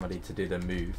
somebody to do the move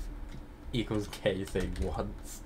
equals KZ once.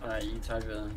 Alright, you type it in.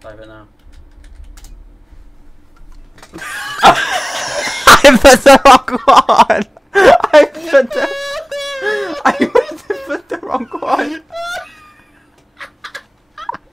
Type it now. I put the wrong one! I put the... I went to put the wrong one!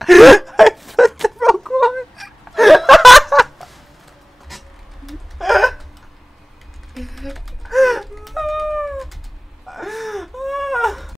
I put the wrong one!